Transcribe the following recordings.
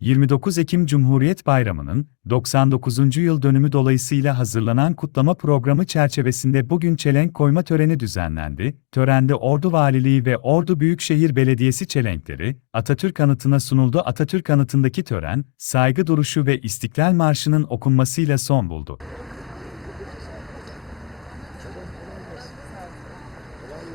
29 Ekim Cumhuriyet Bayramı'nın 99. yıl dönümü dolayısıyla hazırlanan kutlama programı çerçevesinde bugün çelenk koyma töreni düzenlendi. Törende Ordu Valiliği ve Ordu Büyükşehir Belediyesi çelenkleri, Atatürk anıtına sunuldu. Atatürk anıtındaki tören, saygı duruşu ve İstiklal Marşı'nın okunmasıyla son buldu.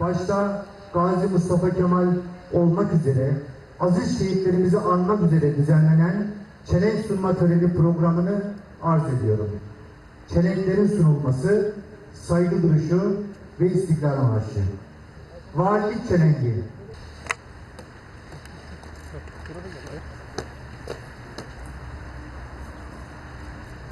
başta Gazi Mustafa Kemal olmak üzere aziz şehitlerimizi anmak üzere düzenlenen çelenk sunma töreni programını arz ediyorum. Çelenklerin sunulması, saygı duruşu ve istiklal marşı. Valilik çelengi.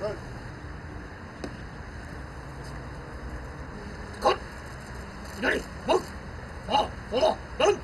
Sağ dön. İleri, kalk. Sağ, sola, dön.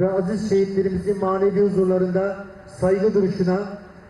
ve aziz şehitlerimizin manevi huzurlarında saygı duruşuna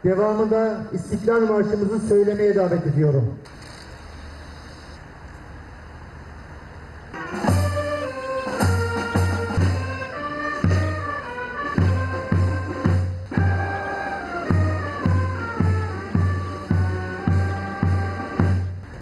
devamında İstiklal Marşımızı söylemeye davet ediyorum.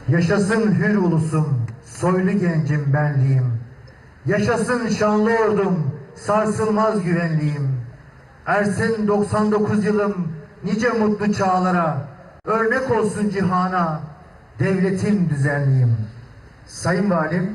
Yaşasın hür ulusum, soylu gencim benliğim. Yaşasın şanlı ordum, sarsılmaz güvenliğim. Ersin 99 yılım, nice mutlu çağlara, örnek olsun cihana, devletin düzenliyim. Sayın Valim,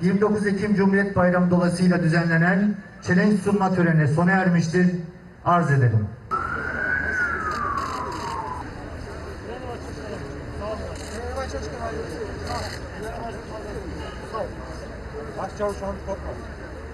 29 Ekim Cumhuriyet Bayramı dolayısıyla düzenlenen çelenk sunma töreni sona ermiştir. Arz ederim. Başçavuş Hamit Korkmaz.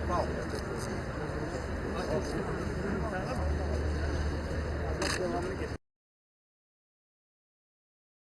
Sağ ol. Devamını getir.